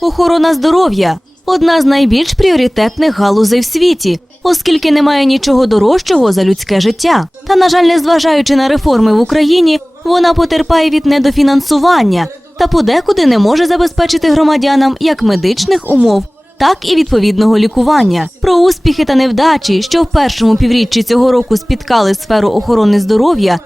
Охорона здоров'я одна з найбільш пріоритетних галузей в світі, оскільки немає нічого дорожчого за людське життя. Та, на жаль, незважаючи на реформи в Україні, вона потерпає від недофінансування та подекуди не може забезпечити громадянам як медичних умов, так і відповідного лікування. Про успіхи та невдачі, що в першому півріччі цього року спіткали сферу охорони здоров'я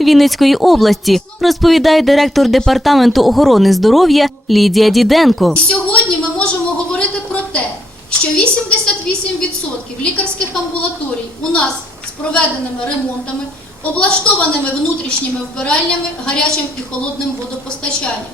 Вінницької області, розповідає директор департаменту охорони здоров'я Лідія Діденко. Сьогодні ми можемо говорити про те, що 88% лікарських амбулаторій у нас з проведеними ремонтами, облаштованими внутрішніми вбиральнями, гарячим і холодним водопостачанням.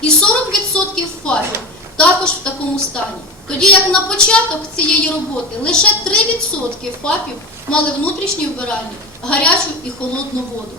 І 40% ФАПів також в такому стані. Тоді як на початок цієї роботи лише 3% ФАПів мали внутрішні вбиральні, гарячу і холодну воду.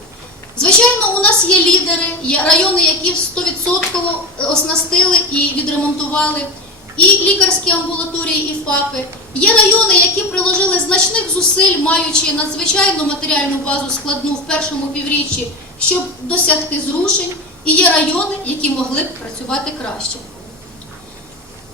Звичайно, у нас є лідери, є райони, які 100% оснастили і відремонтували і лікарські амбулаторії, і ФАПи. Є райони, які приложили значних зусиль, маючи надзвичайну матеріальну базу складну в першому півріччі, щоб досягти зрушень. І є райони, які могли б працювати краще.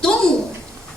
Тому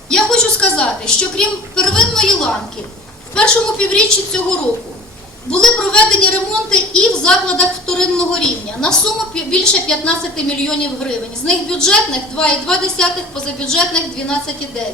я хочу сказати, що крім первинної ланки, в першому півріччі цього року були проведені ремонти і в закладах вторинного рівня на суму більше 15 мільйонів гривень. З них бюджетних 2,2, позабюджетних 12,9.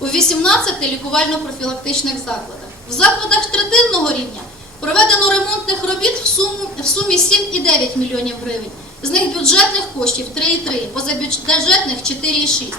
У 18 лікувально-профілактичних закладах. В закладах третинного рівня проведено ремонтних робіт в, суму, в сумі 7,9 мільйонів гривень. З них бюджетних коштів 3,3, позабюджетних 4,6.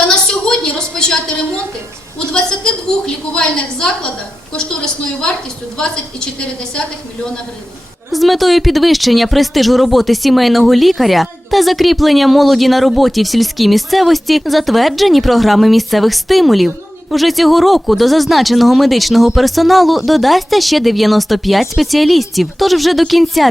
Та на сьогодні розпочати ремонти у 22 лікувальних закладах кошторисною вартістю 20,4 мільйона гривень. З метою підвищення престижу роботи сімейного лікаря та закріплення молоді на роботі в сільській місцевості затверджені програми місцевих стимулів. Вже цього року до зазначеного медичного персоналу додасться ще 95 спеціалістів. Тож вже до кінця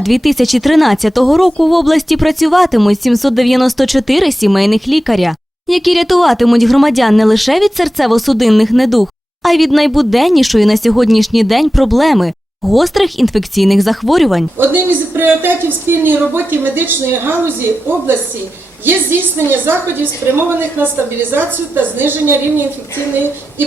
2013 року в області працюватимуть 794 сімейних лікаря, які рятуватимуть громадян не лише від серцево-судинних недуг, а й від найбуденнішої на сьогоднішній день проблеми гострих інфекційних захворювань. Одним із пріоритетів спільній роботі медичної галузі області є здійснення заходів, спрямованих на стабілізацію та зниження рівня інфекційної і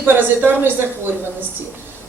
паразитарної захворюваності.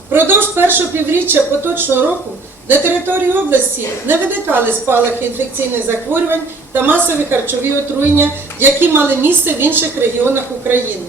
Впродовж першого півріччя поточного року на території області не виникали спалахи інфекційних захворювань та масові харчові отруєння, які мали місце в інших регіонах України.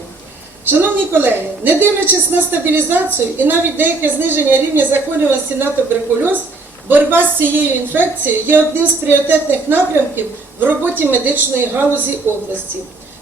Шановні колеги, не дивлячись на стабілізацію і навіть деяке зниження рівня захворюваності на туберкульоз, боротьба з цією інфекцією є одним з пріоритетних напрямків в роботі медичної галузі області.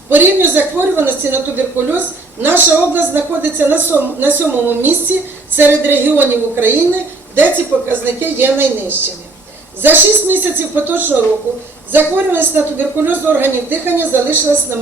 По рівню захворюваності на туберкульоз наша область знаходиться на на сьомому місці серед регіонів України, де ці показники є найнижчими. За 6 місяців поточного року захворюваність на туберкульоз органів дихання залишилась на е,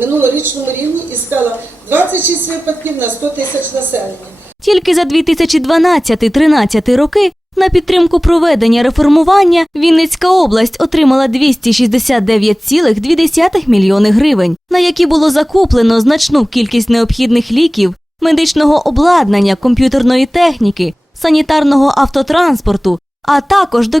минулорічному рівні і склала 26 випадків на 100 тисяч населення. Тільки за 2012-13 роки на підтримку проведення реформування Вінницька область отримала 269,2 мільйони гривень, на які було закуплено значну кількість необхідних ліків, медичного обладнання, комп'ютерної техніки, санітарного автотранспорту. А також до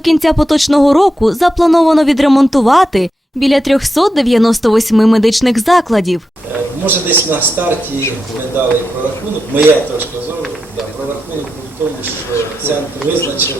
кінця поточного року заплановано відремонтувати біля 398 медичних закладів. Е, Може, десь на старті ми дали прорахунок, моя точка зору, да, прорахунок був в тому, що центр визначив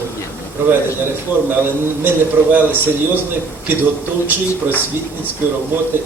проведення реформи, але ми не провели серйозної підготовчої просвітницької роботи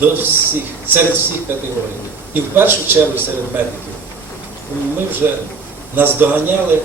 до всіх, серед всіх категорій. І в першу чергу серед медиків. Ми вже наздоганяли,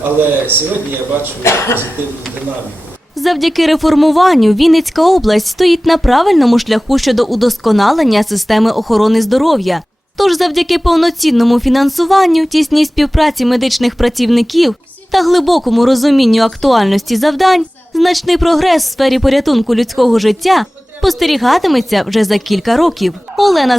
але сьогодні я бачу позитивну динаміку. Завдяки реформуванню Вінницька область стоїть на правильному шляху щодо удосконалення системи охорони здоров'я. Тож завдяки повноцінному фінансуванню, тісній співпраці медичних працівників та глибокому розумінню актуальності завдань, значний прогрес в сфері порятунку людського життя спостерігатиметься вже за кілька років. Олена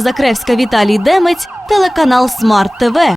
Закревська, Віталій Демець, телеканал Смарт ТВ.